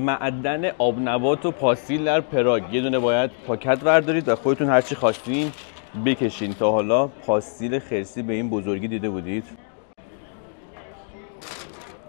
معدن آب نبات و پاستیل در پراگ. یه دونه باید پاکت بردارید و خودتون هرچی خواستین بکشین. تا حالا پاستیل خرسی به این بزرگی دیده بودید.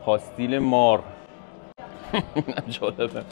پاستیل مار. جالبه.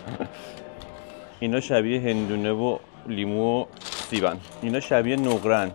اینا شبیه هندونه و لیمو و سیبن. اینا شبیه نقرن.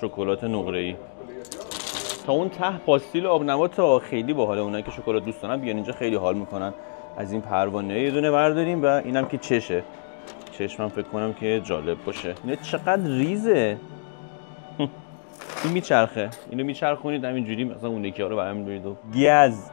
شکلات نقره ای تا اون ته پاستیل آب نبات ها خیلی باحاله اونایی که شکلات دوست دارن بیان اینجا خیلی حال می‌کنن. از این پروانه یه دونه برداریم و اینم که چشه. چشمم فکر کنم که جالب باشه. اینا چقدر ریزه. این میچرخه. اینو میچرخونید همینجوری مثلا اون یکی ها رو برام می‌دارید و گز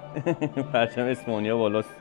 پرچم اسپانیا بالاست.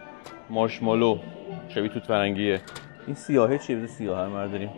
مارشمالو. شبیه توت فرنگیه. این سیاهه چیه؟ بذار سیاه رو برداریم.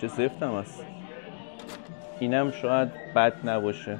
چه سفت هم هست. اینم شاید بد نباشه.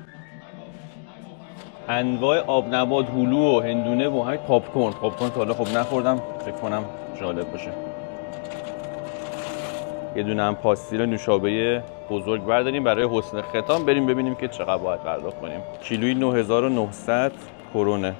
انواع آب نبات هلو و هندونه و همین پاپ کورن پاپ کورن حالا خب نخوردم. فکر کنم جالب باشه. یه دونه هم پاستیل نوشابه بزرگ برداریم برای حسن ختام. بریم ببینیم که چقدر باید پرداخت کنیم. کیلوی 9900 کرونه.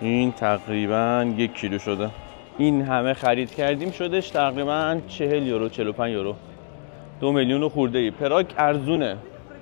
این تقریبا یک کیلو شده. این همه خرید کردیم شدش تقریبا 40 یورو 45 یورو. دو میلیون خورده ای پراگ ارزونه.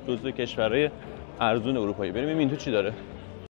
جزو کشورهای ارزون اروپایی. بریم این تو چی داره.